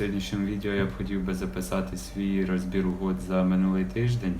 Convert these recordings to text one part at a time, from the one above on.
сьогоднішньому відео я б хотів би записати свій розбір угод за минулий тиждень.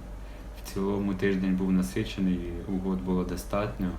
В цілому тиждень був насичений, угод було достатньо,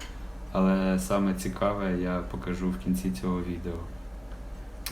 але саме цікаве я покажу в кінці цього відео.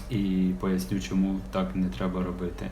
І поясню, чому так не треба робити.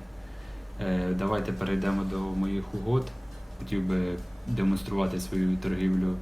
Е, Давайте перейдемо до моїх угод. Хотів би демонструвати свою торгівлю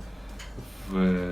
в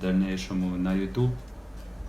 дальнішому на YouTube.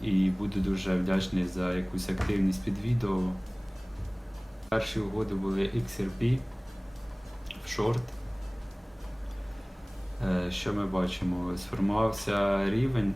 І буду дуже вдячний за якусь активність під відео. Перші угоди були XRP в шорт. Е, Що ми бачимо? Сформувався рівень.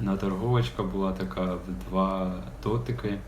Наторговочка була така в два дотики.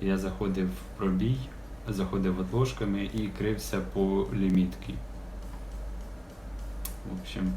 Я заходив в пробій, заходив отложками і крився по лімітки. В общем,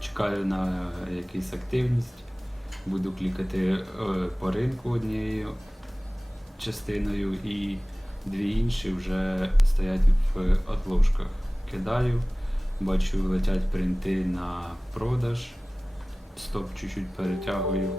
чекаю на якусь активність. Буду клікати е, по ринку однією частиною і дві інші вже стоять в отложках. Кидаю, бачу, летять принти на продаж, стоп чуть-чуть перетягую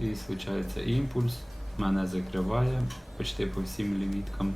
і случається імпульс. Мене закриває почти по всім ліміткам.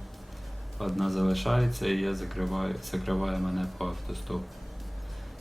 Одна залишається і я закриваю, закриває мене по автостопу.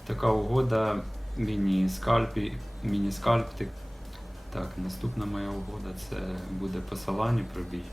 Така угода міні-скальпі, міні-скальптик. Так, наступна моя угода це буде по Солані пробій.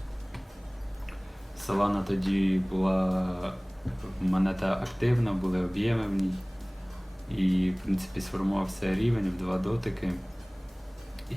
Солана тоді була монета активна, були об'єми в ній. І, в принципі, сформувався рівень в два дотики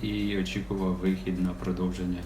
і очікував вихід на продовження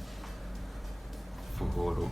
вгору.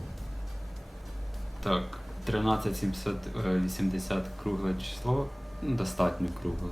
Так, 13780 кругле число, ну, достатньо кругле.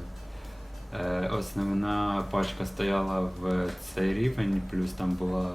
Е, Основна пачка стояла в цей рівень, плюс там була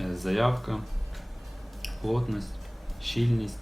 е, заявка, плотність, щільність.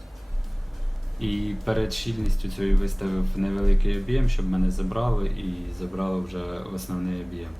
І перед щільністю цією виставив невеликий об'єм, щоб мене забрали і забрали вже основний об'єм.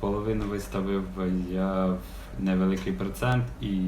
Половину виставив я в невеликий процент і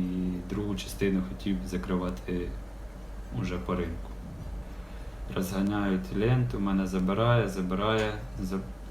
другу частину хотів закривати уже по ринку розганяють ленту, мене забирає, забирає,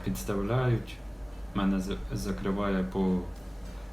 підставляють, мене закриває по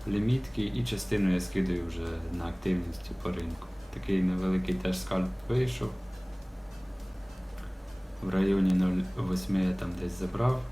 лімітки і частину я скидаю вже на активності по ринку. Такий невеликий теж скальп вийшов. В районі 0,8 я там десь забрав.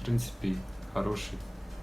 В принципі, хороший,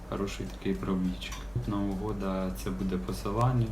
хороший такий пробійчик. Наступна угода це буде посилання.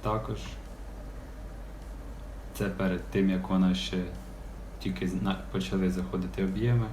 Також це перед тим, як вона ще тільки почали заходити об'єми.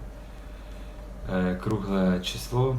Е, Кругле число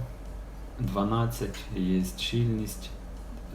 12, є щільність.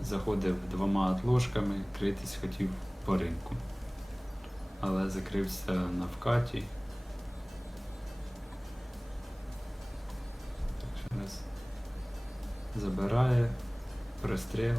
Заходив двома отложками, критись хотів по ринку. Але закрився на вкаті. Так раз забирає, простріл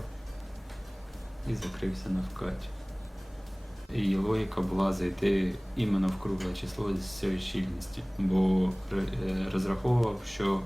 і закрився на вкаті. І логіка була зайти іменно в кругле число з цієї щільності, бо е, розраховував, що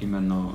іменно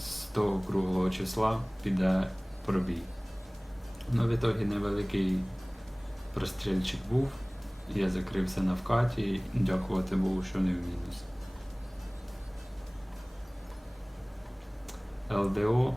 з того круглого числа піде пробій. Ну, в ітогі невеликий прострільчик був, я закрився на вкаті, дякувати Богу, що не в мінус. ЛДО.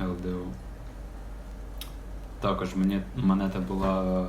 ЛДО. Також мені монета була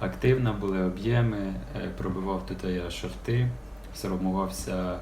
активна, були об'єми, е, пробивав тут я шорти, сформувався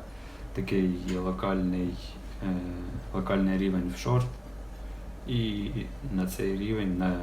такий локальний, е, локальний рівень в шорт. І на цей рівень, на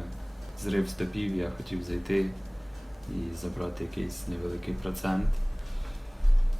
зрив стопів я хотів зайти і забрати якийсь невеликий процент.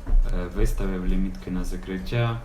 Е, Виставив лімітки на закриття,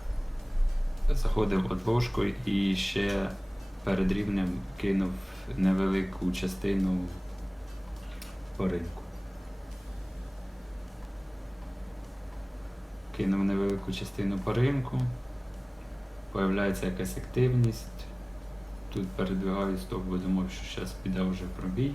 заходив отложкою і ще перед рівнем кинув невелику частину по ринку. Кинув невелику частину по ринку, появляється якась активність. Тут передвигаю стоп, бо думав, що зараз піде вже пробій.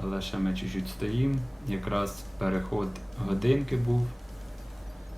Але ще ми чуть-чуть стоїмо. Якраз переход годинки був.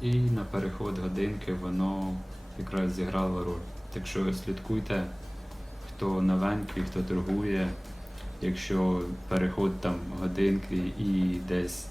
І на переход годинки воно якраз зіграло роль. Так що слідкуйте, хто новенький, хто торгує. Якщо переход там годинки і десь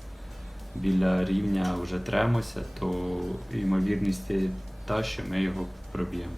біля рівня вже тремося, то ймовірність є та, що ми його проб'ємо.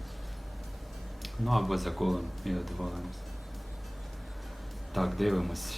Ну або за колом і відвалимось. Так, дивимось.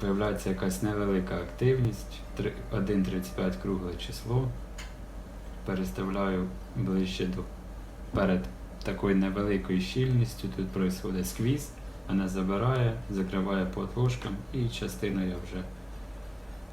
Появляється якась невелика активність. 1.35 кругле число. Переставляю ближче до перед такою невеликою щільністю. Тут відбувається сквіз, вона забирає, закриває по і частину я вже,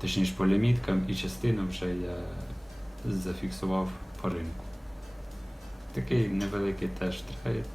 точніше по ліміткам, і частину вже я зафіксував по ринку. Такий невеликий теж трейд.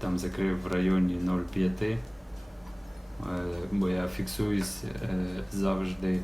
Там закрив в районі 0,5, е, бо я фіксуюсь е, завжди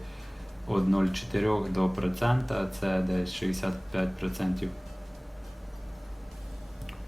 від 0,4 до процента, це десь 65%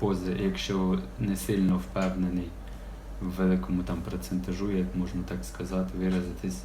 пози, якщо не сильно впевнений в великому там процентажу, як можна так сказати, виразитись.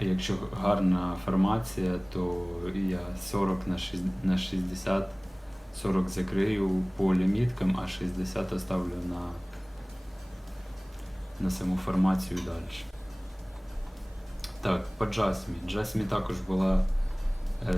Якщо гарна формація, то я 40 на 6 на 60, 40 закрию по ліміткам, а 60 оставлю на, на саму формацію далі. Так, по Джасмі. Джасмі також була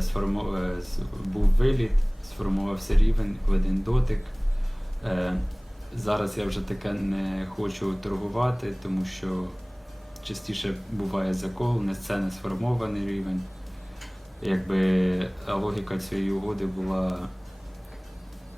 сформу... е, був виліт, сформувався рівень в один дотик. Е, зараз я вже таке не хочу торгувати, тому що частіше буває закол, не це не сформований рівень. Якби а логіка цієї угоди була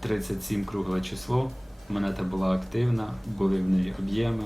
37 кругле число, монета була активна, були в неї об'єми.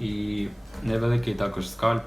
І невеликий також скальп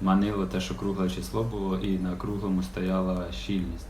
манило те, що кругле число було, і на круглому стояла щільність.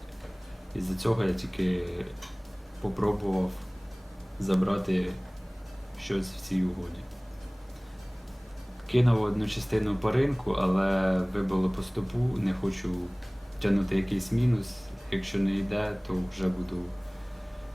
Із-за цього я тільки попробував забрати щось в цій угоді. Кинув одну частину по ринку, але вибило по стопу, не хочу тягнути якийсь мінус. Якщо не йде, то вже буду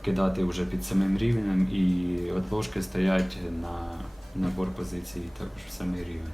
кидати вже під самим рівнем і отложки стоять на набор позицій також в самий рівень.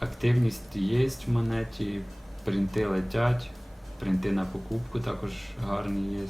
Активність є в монеті, принти летять, принти на покупку також гарні є.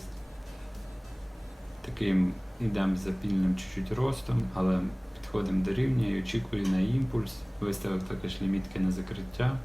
Таким йдемо за пільним чуть-чуть ростом, але підходимо до рівня і очікую на імпульс. Виставив також лімітки на закриття.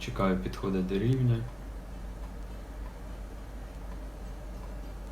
Чекаю підходу до рівня.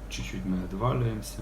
Чуть-чуть ми відвалюємося.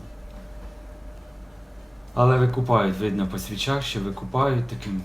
Але викупають, видно по свічах, що викупають таким.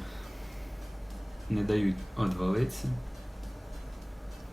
Не дають відвалитися.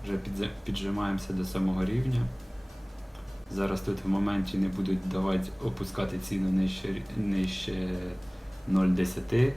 Вже піджимаємося до самого рівня. Зараз тут в моменті не будуть давати опускати ціну нижче, нижче 0,10.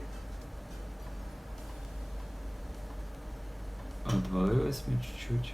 Отвалилось ми чуть-чуть.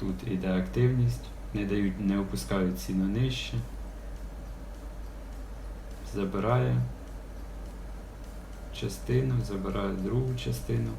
Тут іде активність, не дають, не опускають ціну нижче. Забирає частину, забирає другу частину.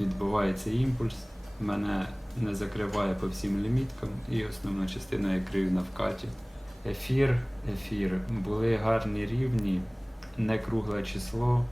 Відбувається імпульс. Мене не закриває по всім ліміткам і основну частину я крию на вкаті. Ефір, ефір. Були гарні рівні, не кругле число,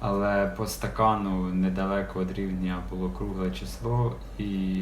але по стакану недалеко від рівня було кругле число і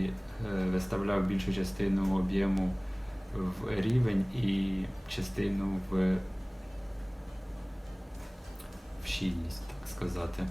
е, виставляв більшу частину об'єму в рівень і частину в, в щільність, так сказати.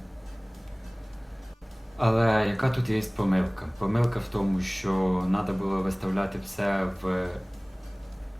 Але яка тут є помилка? Помилка в тому, що треба було виставляти все в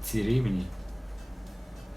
ці рівні.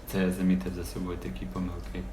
Це я замітив за собою такі помилки.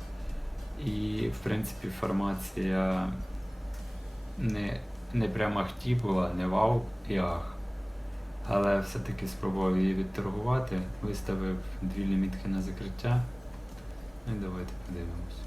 І, в принципі, формація не, не прямо ахті була, не вау і ах. Але все-таки спробував її відторгувати, виставив дві лімітки на закриття. Ну і давайте подивимось.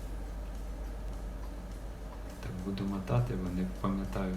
Так, буду мотати, бо не пам'ятаю.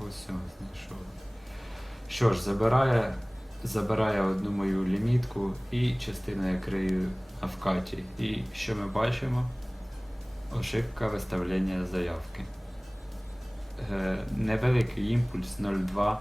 Ось все, знайшов. Що ж, забирає, забирає одну мою лімітку і частину я крию на вкаті. І що ми бачимо? Ошибка виставлення заявки. Е, невеликий імпульс 0,2,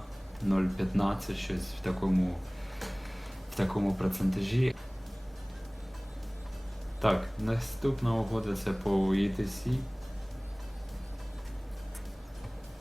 0,15, щось в такому, в такому процентажі. Так, наступна угода це по ETC.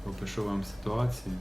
Попишу вам ситуацію.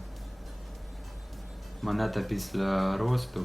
Монета після росту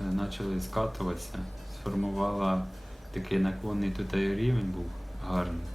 е, почали скатуватися, сформувала такий наклонний тут рівень був гарний.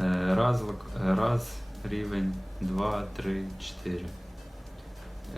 Е, Раз, раз рівень 2, 3, 4.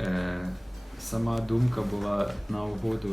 Е, сама думка була на угоду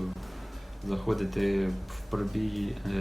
заходити в пробій е,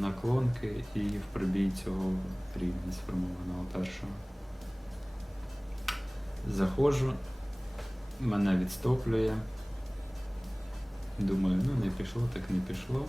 наклонки і в пробій цього рівня сформованого першого. Заходжу, мене відстоплює. Думаю, ну не пішло, так не пішло.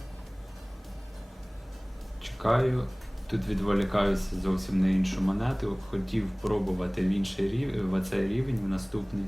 Чекаю, тут відволікаюся зовсім на іншу монету. Хотів пробувати в інший рівень, в цей рівень, в наступний.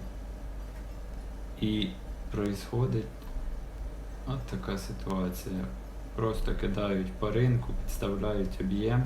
І происходить от така ситуація. Просто кидають по ринку, підставляють об'єм.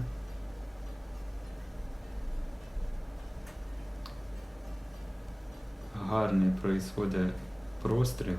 Гарний происходить простріл.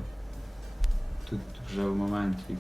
Тут вже в моменті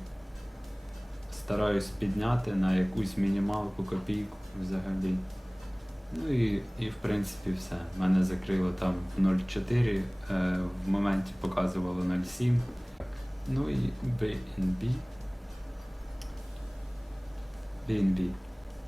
стараюсь підняти на якусь мінімалку, копійку взагалі. Ну і, і в принципі все. Мене закрило там в 0,4, е, в моменті показувало 0,7. Ну і BNB. BNB.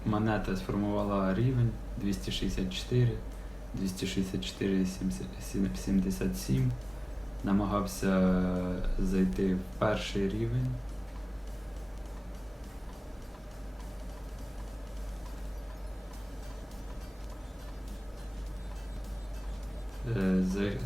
Монета сформувала рівень 264, 264, 77. Намагався зайти в перший рівень.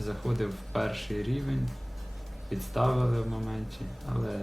Заходив в перший рівень, підставили в моменті, але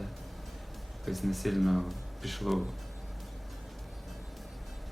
якось не сильно пішло.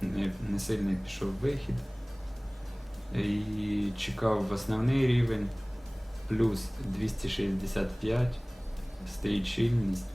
Не, не сильно пішов вихід. І чекав в основний рівень, плюс 265, стоїть щільність.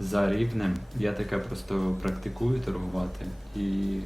За рівнем. Я таке просто практикую торгувати і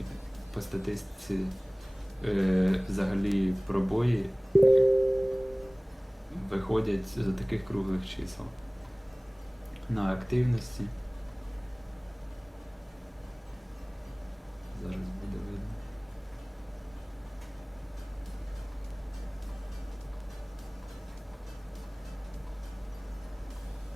по статистиці е, взагалі пробої виходять за таких круглих чисел. На активності. Зараз буде видно.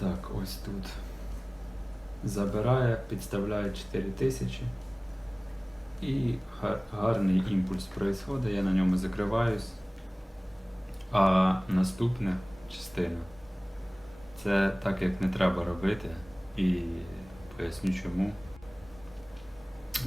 Так, ось тут. Забирає, підставляє 4000 і гарний імпульс происходить, я на ньому закриваюсь. А наступна частина це так, як не треба робити, і поясню чому.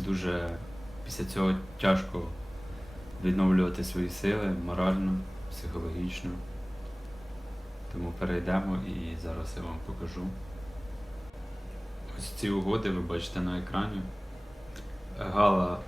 Дуже після цього тяжко відновлювати свої сили морально, психологічно. Тому перейдемо і зараз я вам покажу. Ось ці угоди ви бачите на екрані. Гала,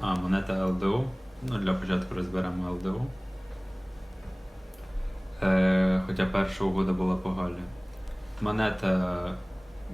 а, монета ЛДО. Ну, для початку розберемо ЛДО. Е, хоча перша угода була по Галі. Монета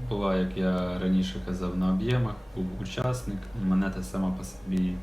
була, як я раніше казав, на об'ємах, був учасник. Монета сама по собі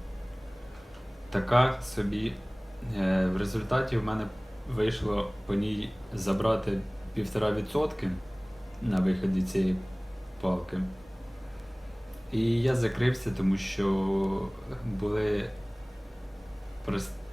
така собі. Е, в результаті в мене вийшло по ній забрати 1,5% на виході цієї палки. І я закрився, тому що були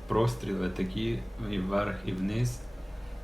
простріли такі і вверх, і вниз.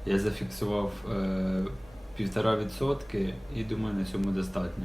Я зафіксував е, 1,5% і думаю, на цьому достатньо.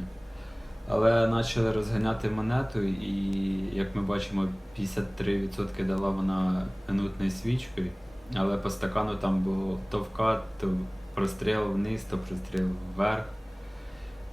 Але почали розганяти монету, і як ми бачимо, 53% дала вона минутною свічкою, але по стакану там було то вкат, то простріл вниз, то простріл вверх.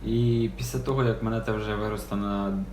І після того, як монета вже виросла на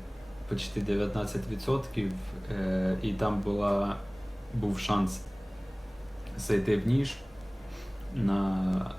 почти 19%, е, і там була, був шанс зайти в ніж на,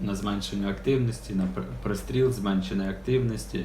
на зменшення активності, на пр- простріл зменшеної активності.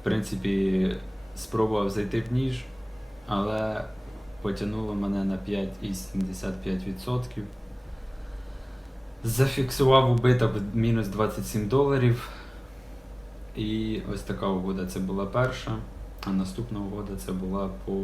В принципі, спробував зайти в ніж, але потягнуло мене на 5,75%. Зафіксував убиток мінус 27 доларів. І ось така угода це була перша, а наступна угода це була по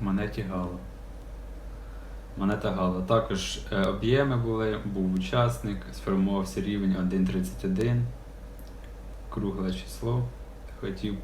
монеті Гала. Монета Гала. Також е, об'єми були, був учасник, сформувався рівень 1.31, кругле число. Хотів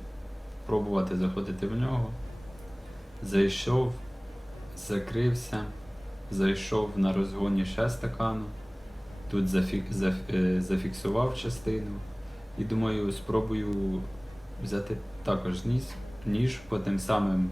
пробувати заходити в нього. Зайшов, закрився, зайшов на розгоні ще стакану. Тут зафік, заф, е, зафіксував частину. І думаю, спробую взяти також ніж, ніж по тим самим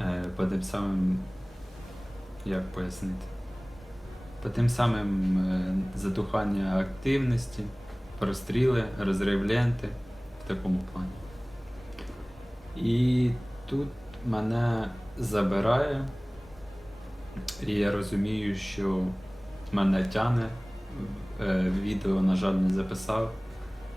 Е, По тим самим, як пояснити? По тим самим е, затухання активності, простріли, розрив ленти в такому плані. І тут мене забирає, і я розумію, що мене тяне. Е, Відео, на жаль, не записав.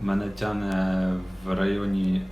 Мене тяне в районі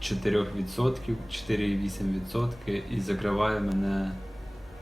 4%, 4,8% і закриває мене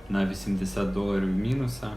на 80 доларів мінуса.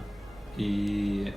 І е,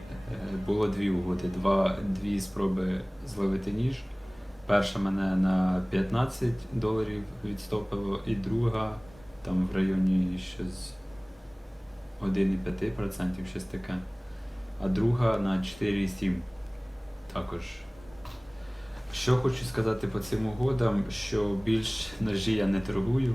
було дві угоди, два, дві спроби зловити ніж. Перша мене на 15 доларів відстопило, і друга там в районі щось 1,5%, щось таке. А друга на 4,7 також. Що хочу сказати по цим угодам, що більш ножі я не торгую.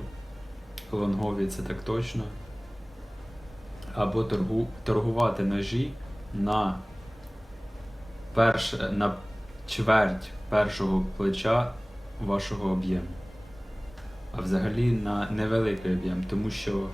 Лонгові це так точно. Або торгу, торгувати ножі на, перше, на чверть першого плеча вашого об'єму. А взагалі на невеликий об'єм, тому що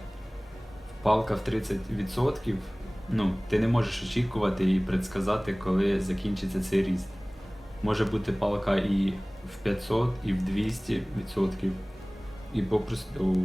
палка в 30%, ну, ти не можеш очікувати і предсказати, коли закінчиться цей ріст. Може бути палка і в 500, і в 200 відсотків, і попросту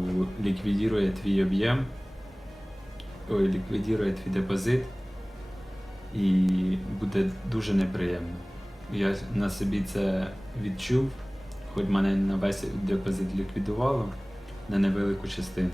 ліквідує твій об'єм, ой, ліквідує твій депозит, і буде дуже неприємно. Я на собі це відчув, хоч мене на весь депозит ліквідувало на невелику частину.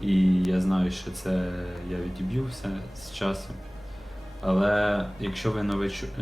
І я знаю, що це я відіб'юся з часом. Але якщо ви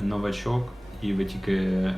новачок і ви тільки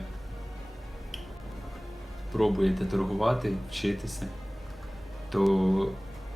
пробуєте торгувати, вчитися, то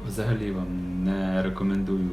взагалі вам не рекомендую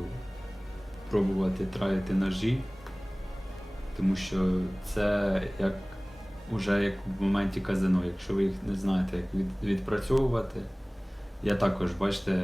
пробувати траяти ножі, тому що це як уже як в моменті казино. Якщо ви їх не знаєте, як від, відпрацьовувати, я також, бачите,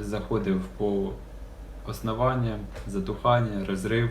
заходив по основанням, затухання, розрив.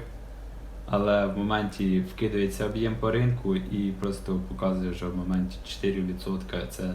Але в моменті вкидається об'єм по ринку і просто показує, що в моменті 4% це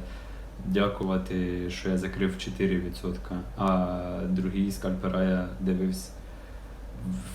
дякувати, що я закрив 4%. А другі скальпера я дивився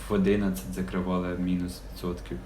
в 11 закривали мінус відсотків.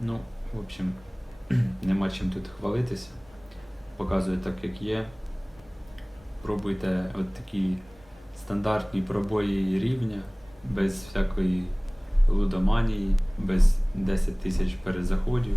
Ну, в общем, нема чим тут хвалитися. Показую так, як є. Пробуйте от такі стандартні пробої рівня, без всякої лудоманії, без 10 тисяч перезаходів.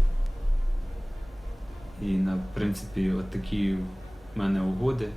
І на принципі от такі в мене угоди.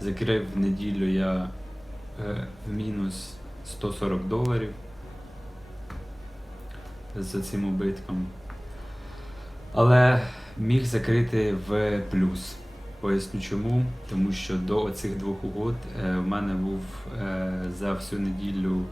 Закрив в неділю я е, в мінус 140 доларів за цим убитком. Але міг закрити в плюс. Поясню чому. Тому що до оцих двох угод е, в мене був е, за всю неділю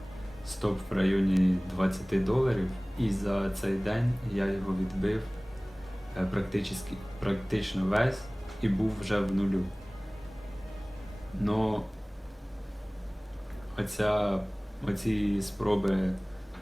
стоп в районі 20 доларів, і за цей день я його відбив е, практично, весь і був вже в нулю. Но оця, оці спроби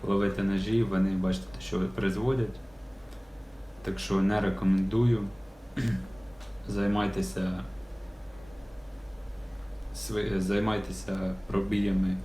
ловити ножі, вони бачите, що призводять. Так що не рекомендую. Займайтеся займайтеся пробіями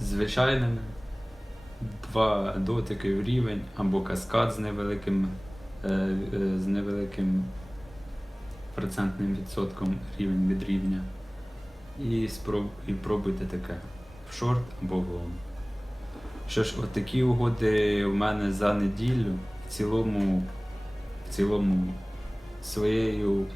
звичайними, два дотики в рівень або каскад з невеликим, е, е, з невеликим процентним відсотком рівень від рівня. І, спроб, і пробуйте таке в шорт або в лонг. Що ж, от такі угоди у мене за неділю в цілому, в цілому своєю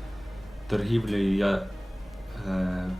торгівлею я, е,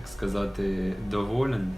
так сказати, доволен,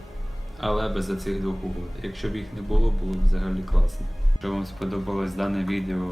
але без оцих двох угод. Якщо б їх не було, було б взагалі класно. Якщо вам сподобалось дане відео,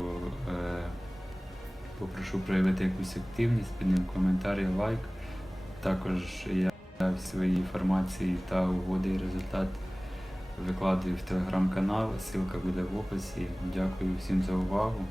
е, попрошу проявити якусь активність, під ним коментарі, лайк. Також я свої інформації та угоди і результат викладаю в телеграм-канал, ссылка буде в описі. Дякую всім за увагу,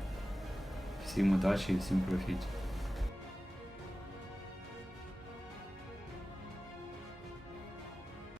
всім удачі і всім профітів.